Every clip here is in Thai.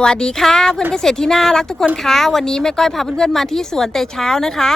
สวัสดีค่ะเพื่อนเกษตรที่น่ารักทุกคนคะวันนี้แม่ก้อยพาเพื่อนๆมาที่สวนแต่เช้านะคะ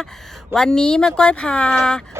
วันนี้แม่ก้อยพา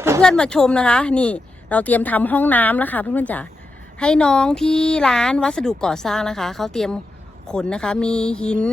เพื่อนๆมาชมนะคะ นี่ เราเตรียมทำห้องน้ำแล้วค่ะเพื่อนๆจ๋าให้น้องที่ร้านวัสดุก่อสร้างนะคะเขาเตรียมขนนะคะ มีหิน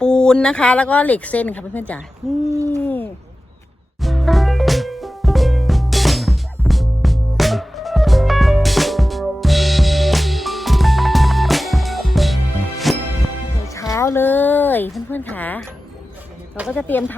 ปูนนะคะ แล้วก็เหล็กเส้นค่ะเพื่อนๆจ๋านี่ อนๆค่ะ เราก็จะเตรียมท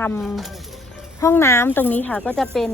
ำห้องน้ำตรงนี้ค่ะ ก็จะเป็น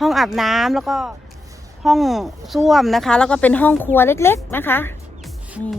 ห้องอาบน้ำแล้วก็ห้องส้วมนะคะ แล้วก็เป็นห้องครัวเล็ก ๆนะคะนี่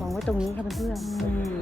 วางไว้ตรงนี้ค่ะเพื่อนๆอืม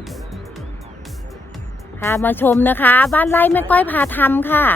พามาชมนะคะ บ้านไร่แม่ก้อยพาทำค่ะ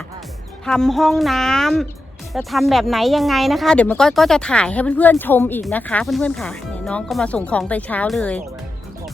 ทำห้องน้ำจะทำแบบไหนยังไงนะคะ เดี๋ยวแม่ก้อยก็จะถ่ายให้เพื่อนๆชมอีกนะคะ เพื่อนๆค่ะเนี่ยน้องก็มาส่งของแต่เช้าเลย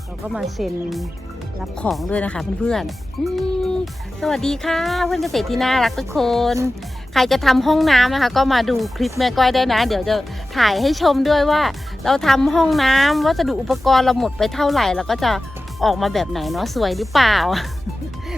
เราก็มาเซ็น รับของด้วยนะคะเพื่อนๆสวัสดีค่ะ เพื่อนเกษตรที่น่ารักทุกคน ใครจะทำห้องน้ำนะคะ ก็มาดูคลิปแม่ก้อยได้นะ เดี๋ยวจะถ่ายให้ชมด้วยว่า เราทำห้องน้ำวัสดุอุปกรณ์เราหมดไปเท่าไหร่เราก็จะออกมาแบบไหนเนาะสวยหรือเปล่า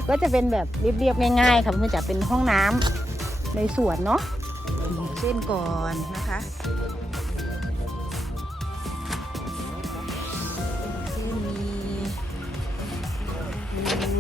ก็จะเป็นแบบเรียบๆง่ายๆค่ะเพื่อนจะเป็นห้องน้ำในสวนเนาะเส้นก่อนนะคะ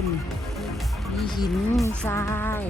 น มีหินทราย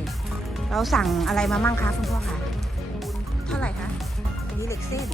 เราสั่งอะไรมามั่งคะคุณพ่อคะปูนเท่าไหร่คะนี่เหล็กเส้นเ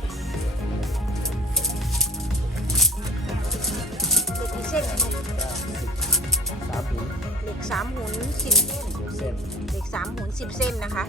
หล็กกี่เส้นเนี่ยสามถุงเหล็กสามหุนสิบเส้น เส้นเหล็กสามหุนสิบเส้นนะคะ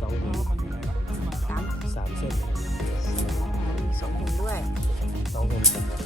สองถุงสามสามเส้นมีสองหุนด้วยสองถุง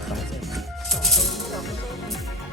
สองเส้นสองหุนสองเส้น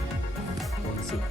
ถุงสิบ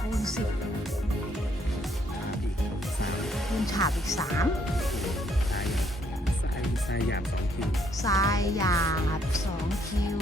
คูณสิบอีกสามคูณฉาบอีกสามทรายทรายยหยาบสองคิวทรายหยาบสองคิว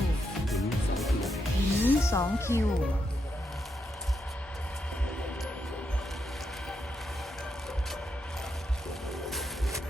หินสองคิวหินสองคิว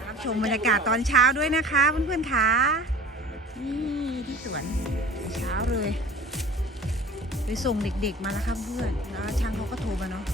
รับชมบรรยากาศตอนเช้าด้วยนะคะเพื่อนๆค่ะนี่ที่สวนเช้าเลย ส่งเด็กๆมาแล้วครับเพื่อนแล้วช่างเขาก็โทรมาเนาะ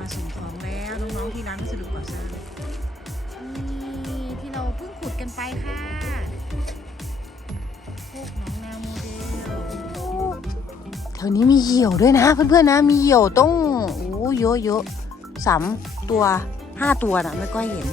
มาส่งของแล้วน้องๆที่ร้านวัสดุก่อสร้างนี่ที่เราเพิ่งขุดกันไปค่ะพวกน้องแนาโมเดลแถวนี้มีเหี่ยวด้วยนะ เพื่อนๆนะมีเหี่ยวต้องโอ้เยอะเยอะๆสามตัวห้าตัวนะไม่ก็เห็น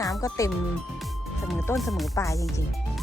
น้ำก็เต็มเสมอต้นเสมอปลายจริงๆ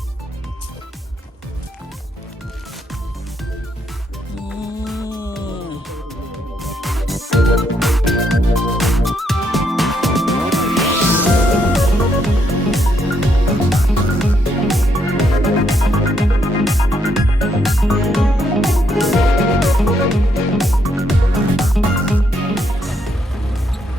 นี่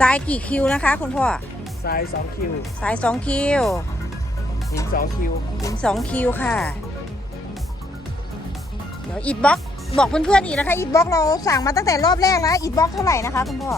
ทรายกี่คิวนะคะ คุณพ่อทรายสองคิวทรายสองคิวหินสองคิวหินสองคิวค่ะ เดี๋ยวอิดบล็อกบอกเพื่อนๆอีกนะคะอิดบล็อกเราสั่งมาตั้งแต่รอบแรกแล้วอิดบล็อกเท่าไหร่นะคะคุณพ่อ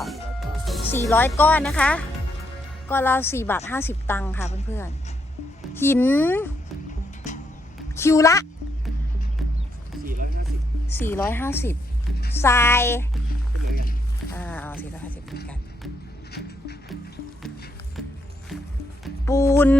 400 ก้อนนะคะก้อนละ4บาท50 ตังค์ค่ะเพื่อนๆหิน คิวละ 450 450ทรายก็เหมือนกันอ่าเอา450เหมือนกัน ปูน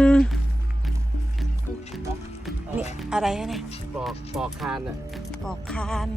นี่อะไรนะเนี่ยปอกปอกคานอะปอกคาน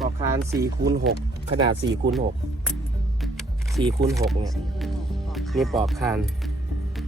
ปอกคาน4คูณ6ขนาด4คูณ6 4คูณ6เนี่ยสี่คูณหกปอกคานนี่ปอกคาน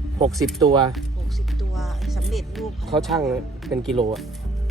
60ตัว60ตัวสำเร็จรูปเขาช่างเป็นกิโลอะ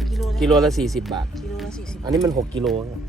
กิโลละกิโลละ40บาท กิโลละ40อันนี้มัน6กิโลนะ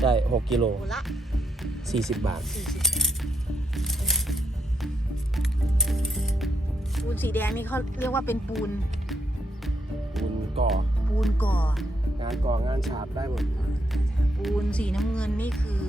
ใช่6กิโลโลละ40บาท40 ปูนสีแดงนี่เขาเรียกว่าเป็นปูน ปูนก่อ ปูนก่อ งานก่องานฉาบได้หมดปูนสีน้ำเงินนี่คือ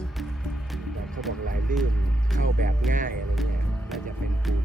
แต่เขาบอกลายลื่นเข้าแบบง่ายอะไรเงี้ยน่าจะเป็นปูน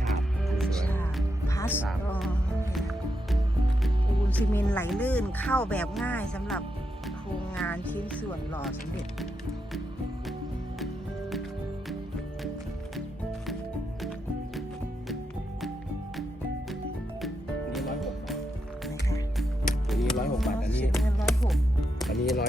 ฉาบปูนสวยฉาบพัสครับอ๋อปูนซีเมนต์ไหลลื่นเข้าแบบง่ายสำหรับโครงงานชิ้นส่วนหล่อสำเร็จ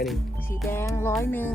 อันนี้ร้อยหนึ่งสีแดงร้อยหนึ่ง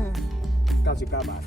เก้าสิบเก้าบาท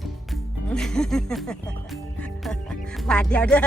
บาทเดียวเด้อ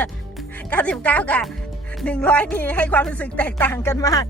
99กับ100 นี่ให้ความรู้สึกแตกต่างกันมาก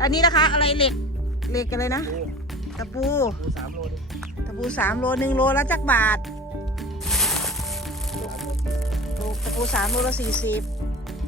อันนี้นะคะ อะไรเหล็กเหล็กกันเลยนะนี่ตะปู ปูสามโลนี่ตะปูสามโลหนึ่งโลละจักบาทสามโลโลตะปูสามโลละสี่สิบ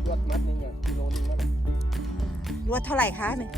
ยอดมัดหนึงเนี่ยกิโลนึงนั่นแหละรวดเท่าไหร่คะหนึ่ง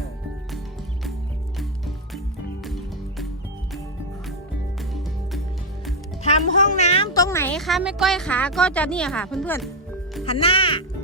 ทำห้องน้ำตรงไหนคะแม่ก้อยขาก็จะเนี่ยค่ะ เพื่อนๆหันหน้า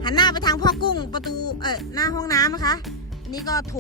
หันหน้าไปทางพ่อกุ้งประตูเออหน้าห้องน้ำนะคะอันนี้ก็โถ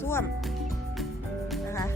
ส้วมนะคะ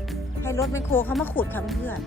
ให้รถแมคโครเขามาขุดค่ะเพื่อน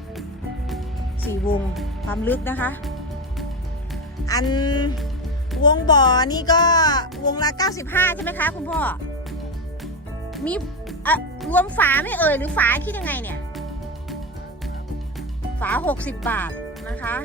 ๆสี่วงความลึกนะคะ อันวงบ่อนี่ก็วงละ 95 ใช่ไหมคะ คุณพ่อ มีอรวมฝาไม่เอ่ยหรือฝาคิดยังไงเนี่ย ฝา 60 บาทนะคะ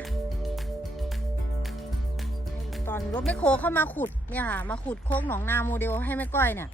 ตอนรถแมคโครเข้ามาขุดเนี่ยค่ะ มาขุดโคกหนองนาโมเดลให้แม่ก้อยเนี่ย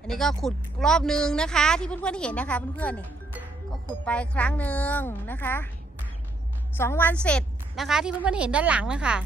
อันนี้ก็ขุดรอบนึงนะคะ ที่เพื่อนๆเห็นนะคะเพื่อนๆนี่ก็ขุดไปครั้งหนึ่งนะคะสองวันเสร็จนะคะ ที่เพื่อนๆเห็นด้านหลังนะคะ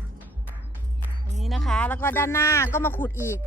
นี้นะคะ แล้วก็ด้านหน้าก็มาขุดอีก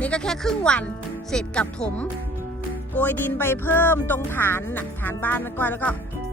นี่ก็แค่ครึ่งวันเสร็จกับถมโกยดินไปเพิ่มตรงฐานน่ะฐานบ้านแม่ก้อยแล้วก็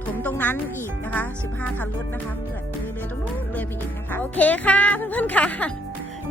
ถมตรงนั้นอีกนะคะ 15 คันรถนะคะเพื่อนเลยเลยตรงนู้นเลยไปอีกนะคะ โอเคค่ะเพื่อนๆค่ะ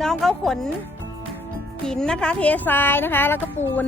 น้องก็ขนหินนะคะ เททรายนะคะ แล้วก็ปูน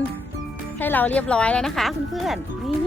ให้เราเรียบร้อยแล้วนะคะเพื่อนๆนี่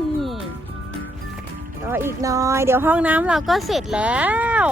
รออีกหน่อย เดี๋ยวห้องน้ำเราก็เสร็จแล้ว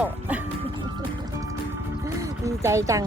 ดีใจจัง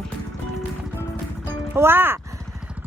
เพราะว่า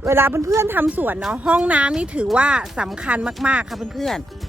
เวลาเพื่อนๆทำสวนเนาะห้องน้ำนี่ถือว่าสำคัญมากๆค่ะเพื่อนๆ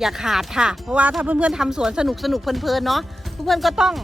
อย่าขาดค่ะ เพราะว่าถ้าเพื่อนๆทำสวนสนุกสนุกเพลินๆเนาะเพื่อนๆก็ต้อง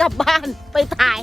กลับบ้านไปถ่าย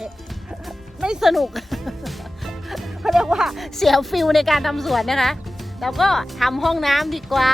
ไม่สนุกเขาเรียกว่าเสียฟิลในการทำสวนนะคะเราก็ทำห้องน้ำดีกว่า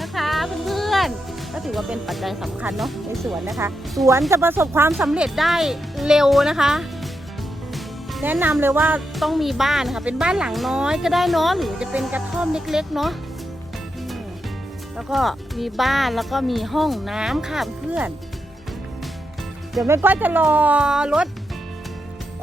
นะคะเพื่อนๆก็ถือว่าเป็นปัจจัยสำคัญเนาะในสวนนะคะ สวนจะประสบความสำเร็จได้เร็วนะคะ แนะนำเลยว่าต้องมีบ้านค่ะ เป็นบ้านหลังน้อยก็ได้เนาะหรือจะเป็นกระท่อมเล็กๆเนาะ แล้วก็มีบ้านแล้วก็มีห้องน้ำค่ะเพื่อน เดี๋ยวแม่ก้อยจะรอรถ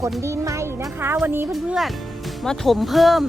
ขนดินมาอีกนะคะ วันนี้เพื่อนๆ มาถมเพิ่ม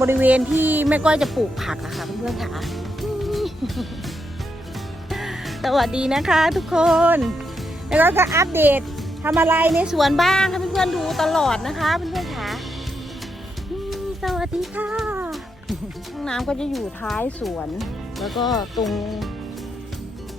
บริเวณที่แม่ก้อยจะปลูกผักอะคะ่ะเพื่อนๆค่ะ สวัสดีนะคะทุกคนแล้วก็ก็อัปเดตทำอะไรในสวนบ้างให้เพื่อนๆดูตลอดนะคะเพื่อนๆค่ะสวัสดีค่ะห้องน้ำก็จะอยู่ท้ายสวน แล้วก็ตรง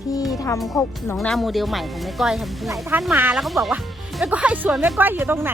ที่ทำโคกหนองนาโมเดลใหม่ของแม่ก้อยทำหลายท่านมาแล้วก็บอกว่าแม่ก้อยสวนแม่ก้อยอยู่ตรงไหน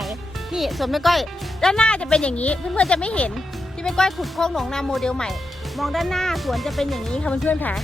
นี่สวนแม่ก้อย ด้านหน้าจะเป็นอย่างนี้เพื่อนๆจะไม่เห็นที่แม่ก้อยขุดโคกหนองนาโมเดลใหม่ มองด้านหน้าสวนจะเป็นอย่างนี้ค่ะเพื่อนๆค่ะ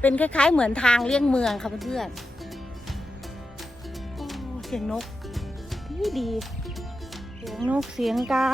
เป็นคล้ายๆ เหมือนทางเลี่ยงเมืองค่ะเพื่อนๆเสียงนกดีดีเสียงนกเสียงกา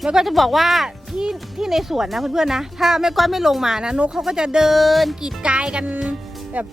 แม่ก็จะบอกว่าที่ที่ในสวนนะเพื่อนๆนะ ถ้าแม่ก้อยไม่ลงมานะนกเขาก็จะเดินกีดกายกันแบบ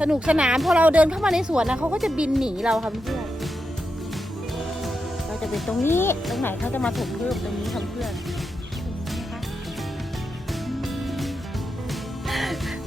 สนุกสนานพอเราเดินเข้ามาในสวนนะเขาก็จะบินหนีเราค่ะเพื่อนเราจะเป็นตรงนี้ตรงไหนเขาจะมาถมเพิ่มตรงนี้ค่ะเพื่อน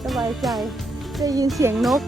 สบายใจได้ยินเสียงนก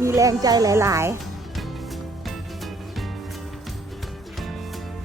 มีแรงใจหลาย ๆ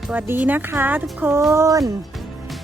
สวัสดีนะคะทุกคน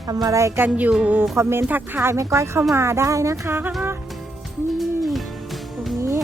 ทำอะไรกันอยู่ คอมเมนต์ทักทายแม่ก้อยเข้ามาได้นะคะนี่ตรงนี้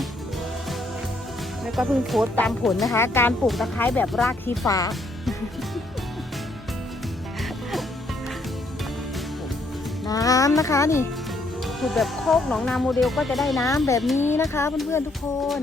แม่ก้อยเพิ่งโพสต์ตามผลนะคะ การปลูกตะไคร้แบบรากชี้ฟ้าน้ำนะคะนี่ปลูกแบบโคกหนองนาโมเดลก็จะได้น้ำแบบนี้นะคะเพื่อนๆทุกคน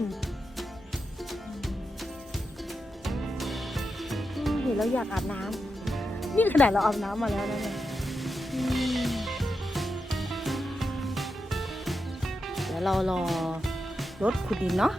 เห็นแล้วอยากอาบน้ำนี่ขนาดเราอาบน้ำมาแล้วนะเนี่ยอืมเดี๋ยวเรารอรถขุดดินเนาะ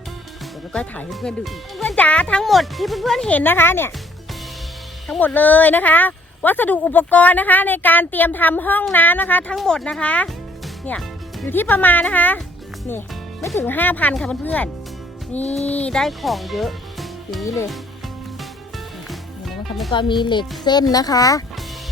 เดี๋ยวเราก็ถ่ายให้เพื่อนๆดูอีกเพื่อนๆจ๋าทั้งหมดที่เพื่อนๆเห็นนะคะเนี่ย ทั้งหมดเลยนะคะ วัสดุอุปกรณ์นะคะ ในการเตรียมทำห้องน้ำนะคะ ทั้งหมดนะคะ เนี่ยอยู่ที่ประมาณนะคะนี่ไม่ถึงห้าพันค่ะเพื่อนๆนี่ได้ของเยอะอย่างนี้เลย นะคะแล้วก็มีเหล็กเส้นนะคะ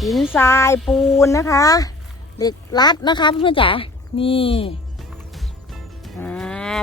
หินทรายปูนนะคะ เหล็กรัดนะคะเพื่อนๆจ๋านี่อ่า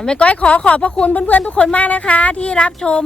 แม่ก้อยขอขอบพระคุณเพื่อนๆทุกคนมากนะคะ ที่รับชม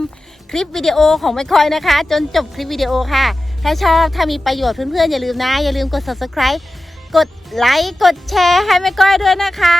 คลิปวิดีโอของแม่ก้อยนะคะ จนจบคลิปวิดีโอค่ะ ถ้าชอบถ้ามีประโยชน์เพื่อนๆอย่าลืมนะ อย่าลืมกด subscribe กดไลค์กดแชร์ให้แม่ก้อยด้วยนะคะ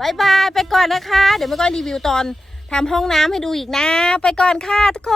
บายบายไปก่อนนะคะ เดี๋ยวแม่ก้อยรีวิวตอนทำห้องน้ำให้ดูอีกนะ ไปก่อนค่ะทุกค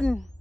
น